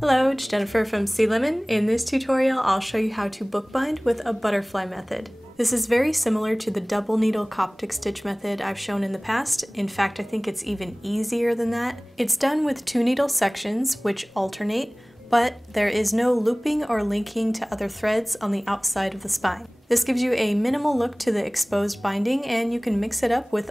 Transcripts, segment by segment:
Hello, it's Jennifer from Sea Lemon. In this tutorial, I'll show you how to bookbind with a butterfly method. This is very similar to the double needle Coptic stitch method I've shown in the past. In fact, I think it's even easier than that. It's done with two needle sections, which alternate, but there is no looping or linking to other threads on the outside of the spine. This gives you a minimal look to the exposed binding and you can mix it up with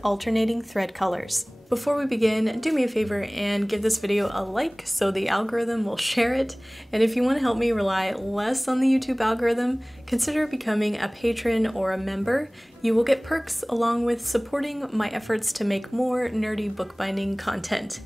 alternating thread colors. Before we begin, do me a favor and give this video a like so the algorithm will share it. And if you want to help me rely less on the YouTube algorithm, consider becoming a patron or a member. You will get perks along with supporting my efforts to make more nerdy bookbinding content.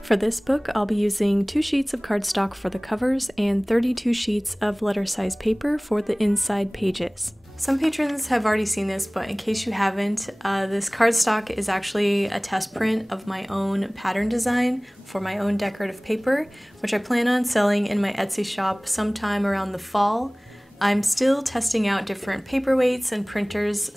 For this book, I'll be using two sheets of cardstock for the covers and 32 sheets of letter size paper for the inside pages. Some patrons have already seen this, but in case you haven't, uh, this cardstock is actually a test print of my own pattern design for my own decorative paper, which I plan on selling in my Etsy shop sometime around the fall. I'm still testing out different paperweights and printers,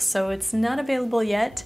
so it's not available yet,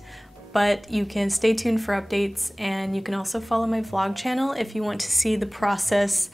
but you can stay tuned for updates and you can also follow my vlog channel if you want to see the process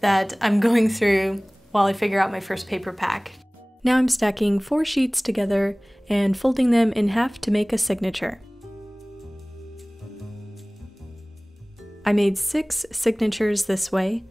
that I'm going through while I figure out my first paper pack. Now I'm stacking four sheets together and folding them in half to make a signature. I made six signatures this way.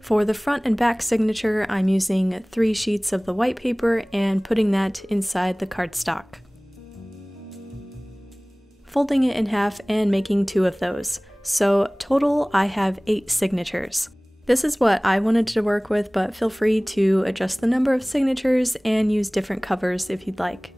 For the front and back signature, I'm using three sheets of the white paper and putting that inside the cardstock. Folding it in half and making two of those. So total I have eight signatures. This is what I wanted to work with, but feel free to adjust the number of signatures and use different covers if you'd like.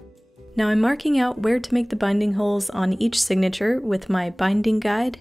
Now I'm marking out where to make the binding holes on each signature with my binding guide,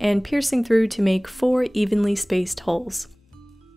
and piercing through to make four evenly spaced holes.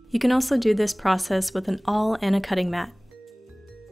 You can also do this process with an awl and a cutting mat.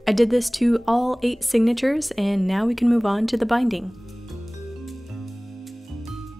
I did this to all eight signatures, and now we can move on to the binding.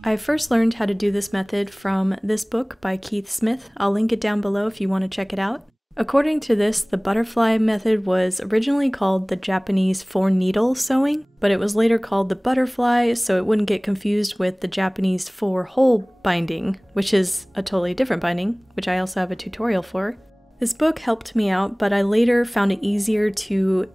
I first learned how to do this method from this book by Keith Smith. I'll link it down below if you want to check it out. According to this, the butterfly method was originally called the Japanese four needle sewing, but it was later called the butterfly so it wouldn't get confused with the Japanese four hole binding, which is a totally different binding, which I also have a tutorial for. This book helped me out, but I later found it easier to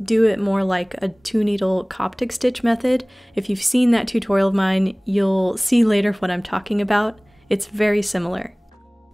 do it more like a two needle Coptic stitch method. If you've seen that tutorial of mine, you'll see later what I'm talking about. It's very similar.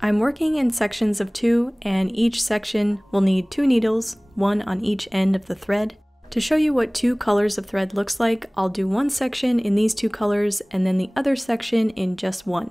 I'm working in sections of two, and each section will need two needles, one on each end of the thread. To show you what two colors of thread looks like, I'll do one section in these two colors and then the other section in just one.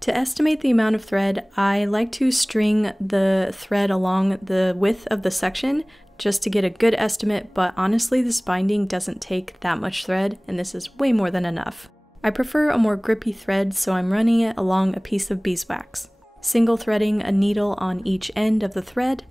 To estimate the amount of thread, I like to string the thread along the width of the section just to get a good estimate, but honestly this binding doesn't take that much thread and this is way more than enough. I prefer a more grippy thread so I'm running it along a piece of beeswax, single threading a needle on each end of the thread,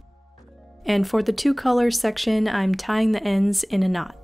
and for the two color section I'm tying the ends in a knot.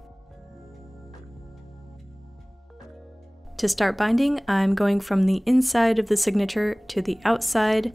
To start binding, I'm going from the inside of the signature to the outside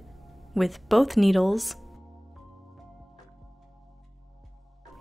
with both needles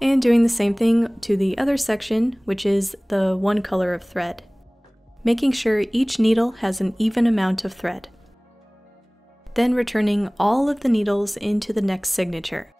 and doing the same thing to the other section, which is the one color of thread, making sure each needle has an even amount of thread. Then returning all of the needles into the next signature.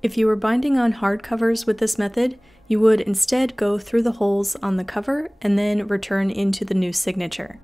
If you were binding on hardcovers with this method, you would instead go through the holes on the cover and then return into the new signature.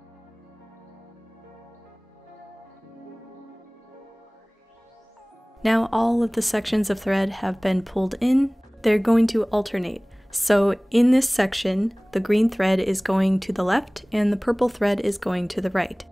Now all of the sections of thread have been pulled in, they're going to alternate. So in this section, the green thread is going to the left and the purple thread is going to the right.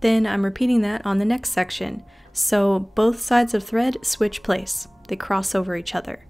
Then I'm repeating that on the next section, so both sides of thread switch place, they cross over each other.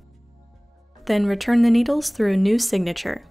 Then return the needles through a new signature.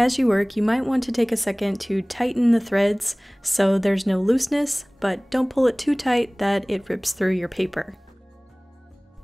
As you work, you might want to take a second to tighten the threads so there's no looseness, but don't pull it too tight that it rips through your paper.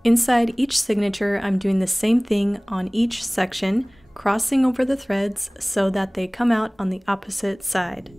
Inside each signature, I'm doing the same thing on each section, crossing over the threads so that they come out on the opposite side.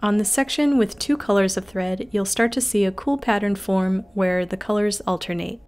On the section with two colors of thread, you'll start to see a cool pattern form where the colors alternate.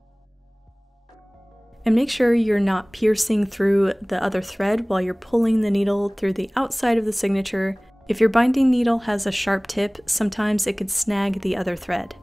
And make sure you're not piercing through the other thread while you're pulling the needle through the outside of the signature. If your binding needle has a sharp tip, sometimes it could snag the other thread.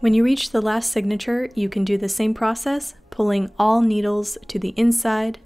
When you reach the last signature, you can do the same process, pulling all needles to the inside.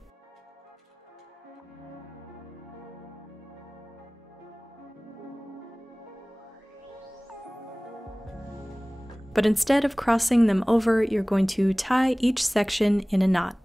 But instead of crossing them over, you're going to tie each section in a knot.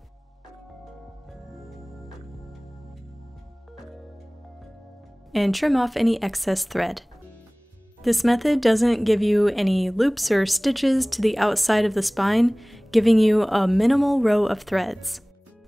And trim off any excess thread. This method doesn't give you any loops or stitches to the outside of the spine, giving you a minimal row of threads.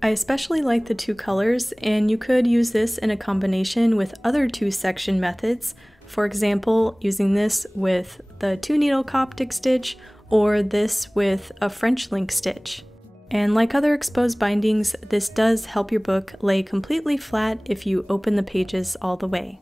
I especially like the two colors, and you could use this in a combination with other two section methods, for example, using this with the two needle Coptic stitch or this with a French link stitch. And like other exposed bindings, this does help your book lay completely flat if you open the pages all the way.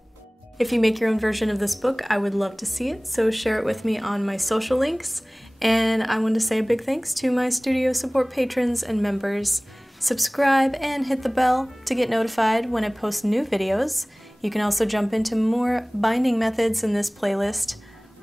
If you make your own version of this book, I would love to see it, so share it with me on my social links. And I want to say a big thanks to my studio support patrons and members. Subscribe and hit the bell to get notified when I post new videos. You can also jump into more binding methods in this playlist.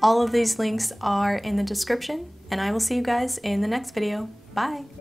All of these links are in the description, and I will see you guys in the next video. Bye!